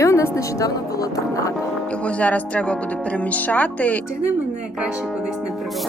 ще у нас нещодавно було торнадо. Його зараз треба буде перемішати. Тягни мене краще кудись на природу.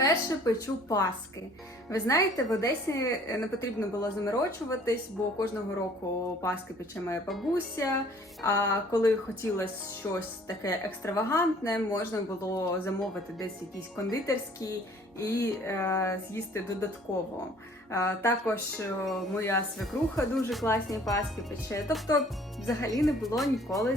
Вперше печу паски. Ви знаєте, в Одесі не потрібно було заморочуватись, бо кожного року паски пече моя бабуся. А коли хотілося щось таке екстравагантне, можна було замовити десь якісь кондитерські і е, з'їсти додатково. Е, також е, моя свекруха дуже класні паски пече. Тобто, взагалі не було ніколи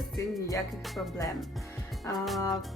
з цим ніяких проблем.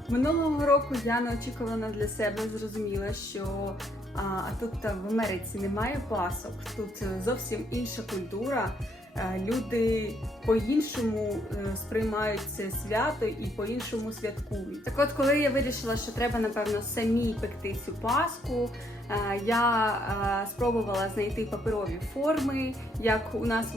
Минулого року я неочікувано для себе зрозуміла, що а тут в Америці немає пасок, тут е, зовсім інша культура. Е, Люди по-іншому е, сприймають це свято і по-іншому святкують. Так от, коли я вирішила, що треба, напевно, самі пекти цю паску, е, я спробувала знайти паперові форми, як у нас в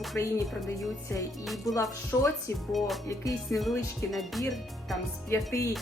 Україні продаються, і була в шоці, бо якийсь невеличкий набір там з п'яти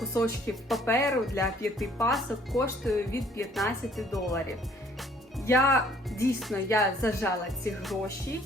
кусочків паперу для п'яти пасок коштує від 15 доларів. Я дійсно я зажала ці гроші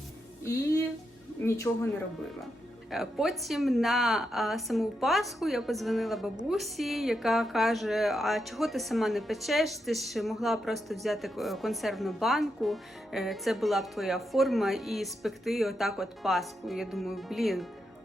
і нічого не робила. Е, Потім на саму Пасху я позвонила бабусі, яка каже: А чого ти сама не печеш? Ти ж могла просто взяти е, консервну банку, е, це була б твоя форма, і спекти отак от Пасху. Я думаю, блін,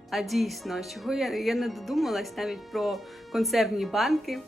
а дійсно, чого я, я не додумалась навіть про консервні банки.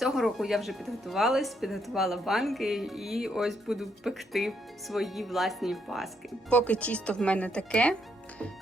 Цього року я вже підготувалась, підготувала банки і ось буду пекти свої власні паски. Поки тісто в мене таке,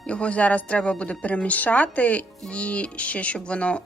його зараз треба буде перемішати і ще щоб воно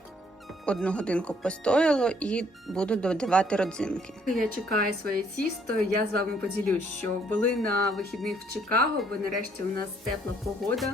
одну годинку постояло, і буду додавати родзинки. Я чекаю своє тісто. Я з вами поділюсь, що були на вихідних в Чикаго, бо нарешті у нас тепла погода.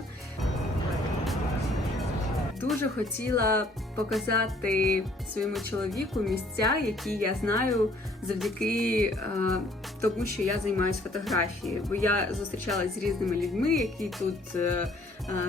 Дуже хотіла показати своєму чоловіку місця, які я знаю завдяки е, тому, що я займаюся фотографією. Бо я зустрічалась з різними людьми, які тут е, е,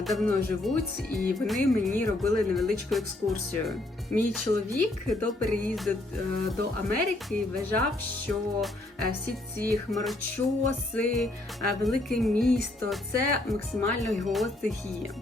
давно живуть, і вони мені робили невеличку екскурсію. Мій чоловік до переїзду до Америки вважав, що всі ці хмарочоси, велике місто це максимально його стихія.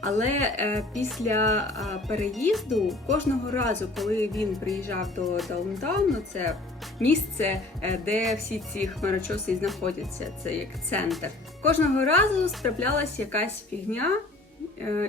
Але е, після е, переїзду кожного разу, коли він приїжджав до даунтауну, це місце, е, де всі ці хмарочоси знаходяться, це як центр. Кожного разу траплялась якась фігня,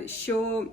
що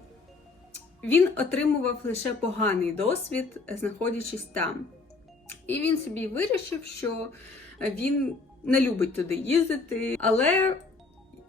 він отримував лише поганий досвід, знаходячись там. І він собі вирішив, що він не любить туди їздити, але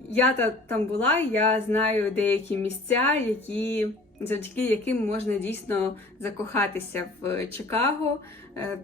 я та там була, я знаю деякі місця, які завдяки яким можна дійсно закохатися в Чикаго. Е,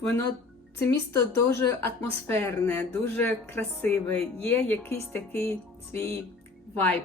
Воно це місто дуже атмосферне, дуже красиве. Є якийсь такий свій вайб.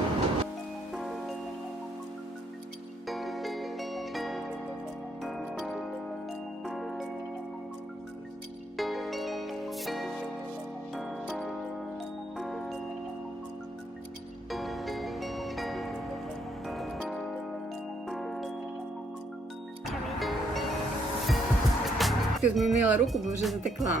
Змінила руку, бо вже затекла.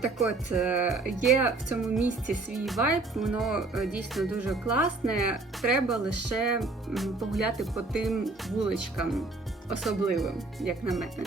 Так от, е, є в цьому місці свій вайб, воно е, дійсно дуже класне. Треба лише погуляти по тим вуличкам особливим, як на мене.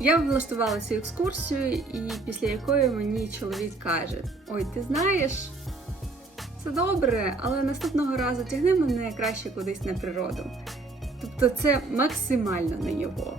Я влаштувала цю екскурсію, і після якої мені чоловік каже: Ой, ти знаєш, це добре, але наступного разу тягни мене краще кудись на природу. Тобто це максимально не його.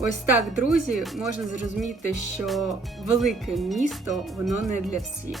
Ось так, друзі, можна зрозуміти, що велике місто воно не для всіх.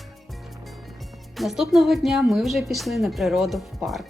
Наступного дня ми вже пішли на природу в парк.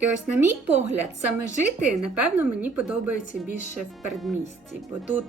І ось, на мій погляд, саме жити, напевно, мені подобається більше в передмісті, бо тут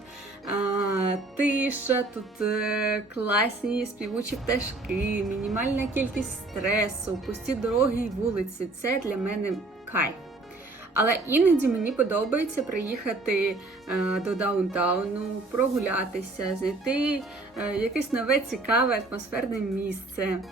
а, тиша, тут е, класні співучі пташки, мінімальна кількість стресу, пусті дороги і вулиці. Це для мене кайф. Але іноді мені подобається приїхати е, до даунтауну, прогулятися, знайти е, якесь нове цікаве атмосферне місце,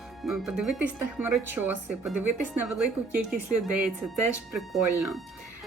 подивитись на хмарочоси, подивитись на велику кількість людей. Це теж прикольно.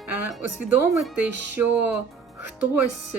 е, усвідомити, що хтось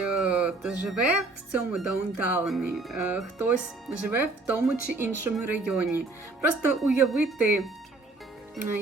живе в цьому даунтауні, хтось живе в тому чи іншому районі. Просто уявити,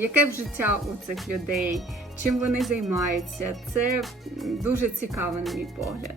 яке в життя у цих людей, чим вони займаються. Це дуже цікаво, на мій погляд.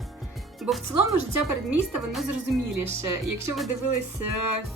Бо в цілому життя передміста воно зрозуміліше. Якщо ви дивилися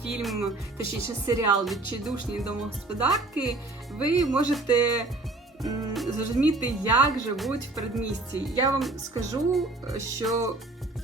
фільм, точніше серіал Відчайдушні домогосподарки, ви можете зрозуміти, як живуть в передмісті. Я вам скажу, що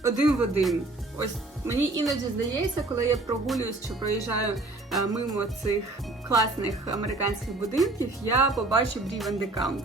один в один. Ось мені іноді здається, коли я прогулююсь чи проїжджаю е, мимо цих класних американських будинків, я побачу Брівен Декамп.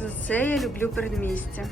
За це я люблю передмістя.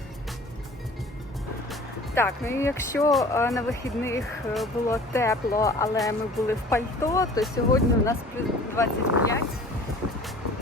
Так, ну і якщо е, на вихідних е, було тепло, але ми були в пальто, то сьогодні у нас плюс 25.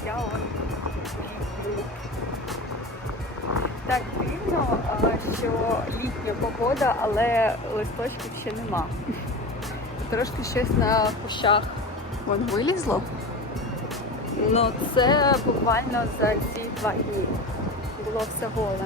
Я он так дивно, що літня погода, але листочків ще нема. Трошки щось на кущах вон вилізло. Ну це буквально за ці два дні. Було все голе.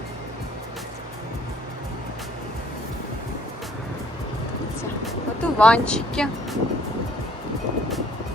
Готуванчики.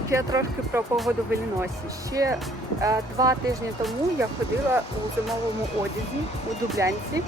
Ще трошки про погоду в Ілліносі. Ще е, два тижні тому я ходила у зимовому одязі у Дублянці.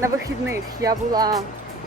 На вихідних я була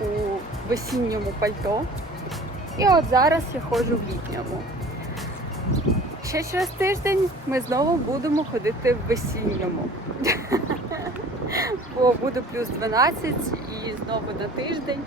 у весінньому пальто. І от зараз я ходжу в літньому. Ще через тиждень ми знову будемо ходити в весінньому. Бо буде плюс 12 і знову на тиждень.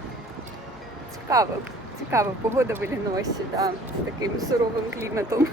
Цікаво, цікаво, погода в Ілліносі, да, з таким суровим кліматом.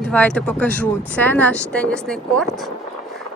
Давайте покажу. Це наш тенісний корт,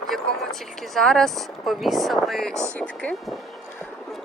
в якому тільки зараз повісили сітки,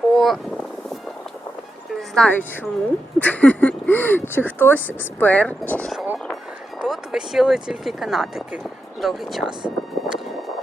бо не знаю чому, чи хтось спер, чи що. Тут висіли тільки канатики довгий час.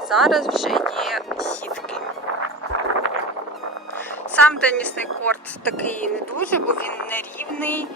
Зараз вже є сітки. Сам тенісний корт такий не дуже, бо він нерівний.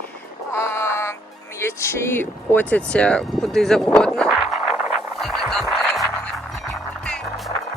М'ячі котяться куди завгодно. Не там, де вони бути.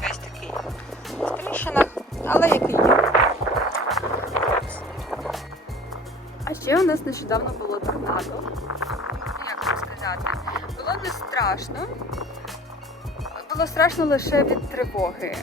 Весь такий в тріщинах, але який є. А ще у нас нещодавно було торнадо. Як вам сказати? Було не страшно. Було страшно лише від тривоги.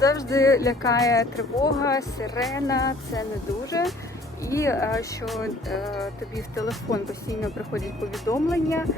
Завжди лякає тривога, сирена, це не дуже. І е, що е, тобі в телефон постійно приходять повідомлення, е,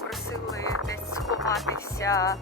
просили десь сховатися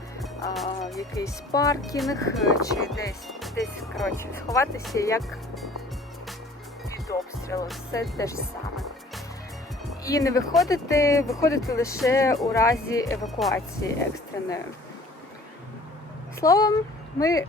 в якийсь паркінг чи десь десь коротше сховатися як від обстрілу. Все те ж саме. І не виходити, виходити лише у разі евакуації екстреної. Словом, ми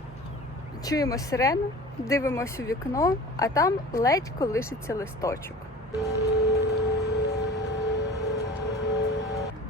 чуємо сирену, дивимося у вікно, а там ледь колишиться листочок.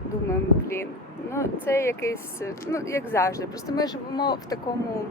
Думаємо, блін, ну це якийсь, ну як завжди. Просто ми живемо в такому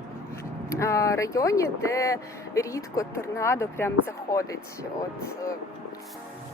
а, районі, де рідко торнадо прям заходить. От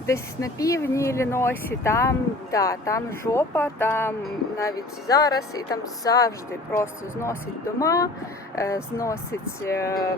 десь на півдні Іллінойсі, там, да, там жопа, там навіть зараз, і там завжди просто зносить дома, е, зносить е,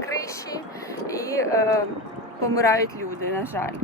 криші і е, помирають люди, на жаль.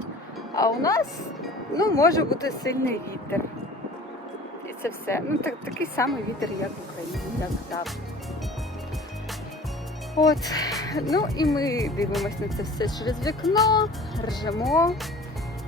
А у нас ну, може бути сильний вітер. І це все. Ну, так, такий самий вітер, як в Україні, як там. От, ну і ми дивимося на це все через вікно, ржемо.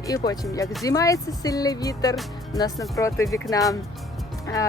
І потім, як зіймається сильний вітер, у нас навпроти вікна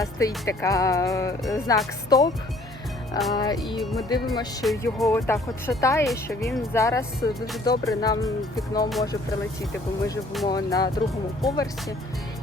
стоїть така е, знак стоп. І ми дивимося, що його так от шатає, що він зараз дуже добре нам вікно може прилетіти, бо ми живемо на другому поверсі,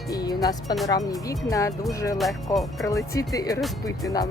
і у нас панорамні вікна дуже легко прилетіти і розбити нам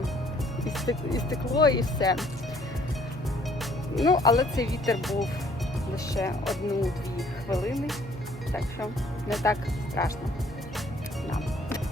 і стекло, і все. Ну, але цей вітер був лише одну-дві хвилини, так що не так страшно нам.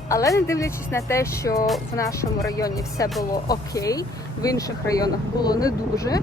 Але не дивлячись на те, що в нашому районі все було окей, в інших районах було не дуже.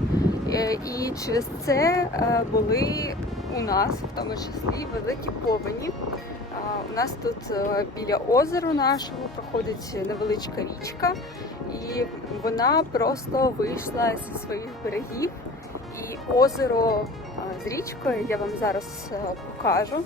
Е, І через це е, були у нас, в тому числі, великі повені. У нас тут е, біля озеру нашого проходить невеличка річка, і вона просто вийшла зі своїх берегів. І озеро е, з річкою, я вам зараз е, покажу,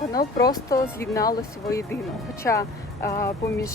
воно просто з'єдналося воєдино. Хоча е, поміж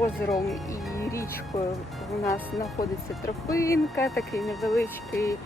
озером і річкою у нас знаходиться тропинка, такий невеличкий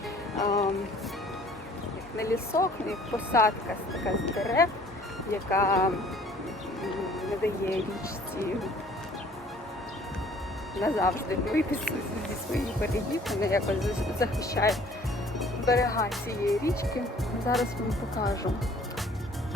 як не лісок, ну, як посадка така з дерев, яка м, не дає річці назавжди вийти зі своїх берегів. Вона якось захищає берега цієї річки. Зараз вам покажу.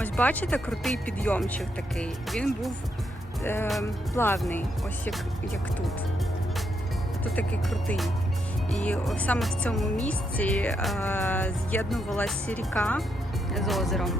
Ось бачите, крутий підйомчик такий. Він був е, плавний, ось як, як тут. Тут такий крутий. І саме в цьому місці е, з'єднувалася ріка з озером.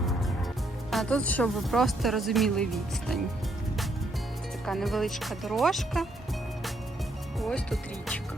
А тут, щоб ви просто розуміли відстань. Така невеличка дорожка. Ось тут річка.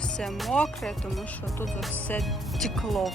Все мокре, тому що тут все текло.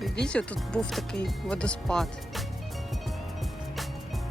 Дивіться, тут був такий водоспад.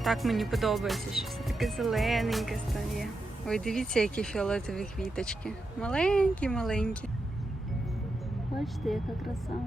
Так мені подобається, що все таке зелененьке стає. Ой, дивіться, які фіолетові квіточки. Маленькі, маленькі. Бачите, яка краса.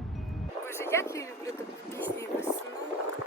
Боже, як я люблю таку пісню весну, літо.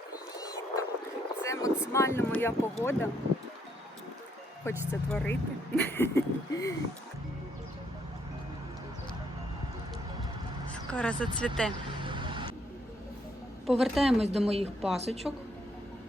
Це максимально моя погода. Хочеться творити. Скоро зацвіте. Повертаємось до моїх пасочок.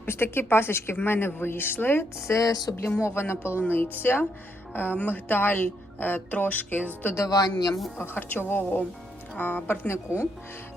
Ось такі пасочки в мене вийшли. Це сублімована полуниця, е, мигдаль е, трошки з додаванням харчового е, барвнику.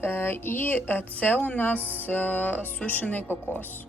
Е, І це у нас сушений кокос.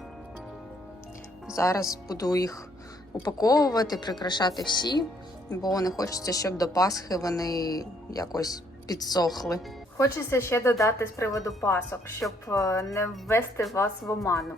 Зараз буду їх упаковувати, прикрашати всі, бо не хочеться, щоб до Пасхи вони якось підсохли. Хочеться ще додати з приводу пасок, щоб е, не ввести вас в оману.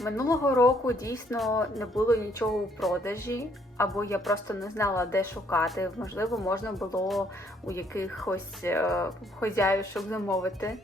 Минулого року дійсно не було нічого у продажі, або я просто не знала, де шукати. Можливо, можна було у якихось е, хозяюшок замовити,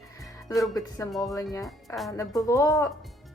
зробити замовлення. Е, Не було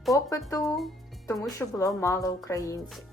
попиту, тому що було мало українців.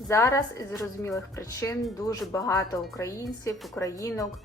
Зараз із зрозумілих причин дуже багато українців, українок.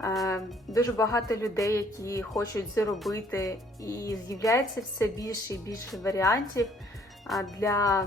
Е, Дуже багато людей, які хочуть заробити, і з'являється все більше і більше варіантів для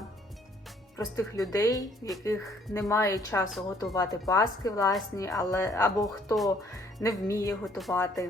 простих людей, в яких немає часу готувати паски власні, але або хто не вміє готувати.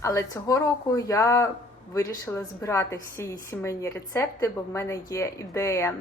Але цього року я вирішила збирати всі сімейні рецепти, бо в мене є ідея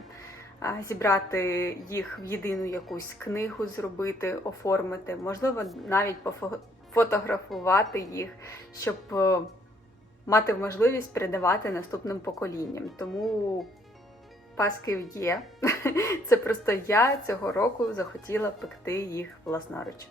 зібрати їх в єдину якусь книгу, зробити, оформити, можливо, навіть пофотографувати їх, щоб е, мати можливість передавати наступним поколінням. Тому пасків є. Це просто я цього року захотіла пекти їх власноруч.